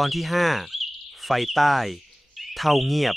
ตอนที่ห้าไฟใต้ เท่าเงียบ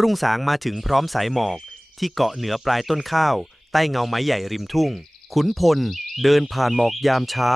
รุ่งสางมาถึงพร้อมสายหมอกที่เกาะเหนือปลายต้นข้าว ใต้เงาไม้ใหญ่ริมทุ่ง ขุนพลเดินผ่านหมอกยามเช้า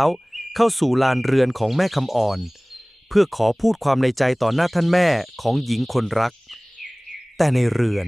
เข้าสู่ลานเรือนของแม่คำอ่อน เพื่อขอพูดความในใจต่อหน้าท่านแม่ของหญิงคนรัก แต่ในเรือน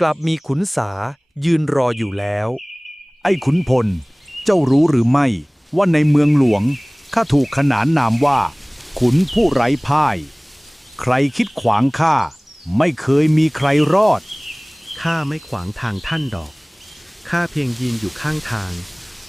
กลับมีขุนสายืนรออยู่แล้ว ไอ้ขุนพล เจ้ารู้หรือไม่ว่าในเมืองหลวงข้าถูกขนานนามว่า ขุนผู้ไร้พ่าย ใครคิดขวางข้าไม่เคยมีใครรอด ข้าไม่ขวางทางท่านดอก ข้าเพียงยืนอยู่ข้างทาง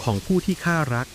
ของผู้ที่ข้ารัก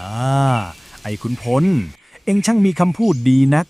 อ่า ไอ้ขุนพล เอ็งช่างมีคำพูดดีนัก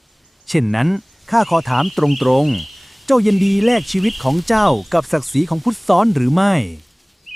เช่นนั้นข้าขอถามตรงๆ เจ้ายินดีแลกชีวิตของเจ้ากับศักดิ์ศรีของพุทธซ้อนหรือไม่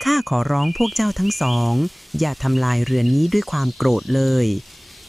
ข้าขอร้องพวกเจ้าทั้งสอง อย่าทำลายเรือนนี้ด้วยความโกรธเลย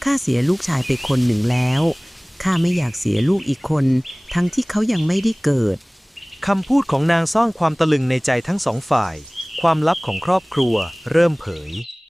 ข้าเสียลูกชายไปคนหนึ่งแล้ว ข้าไม่อยากเสียลูกอีกคน ทั้งที่เขายังไม่ได้เกิด คำพูดของนางซ่อนความตะลึงในใจทั้งสองฝ่าย ความลับของครอบครัวเริ่มเผย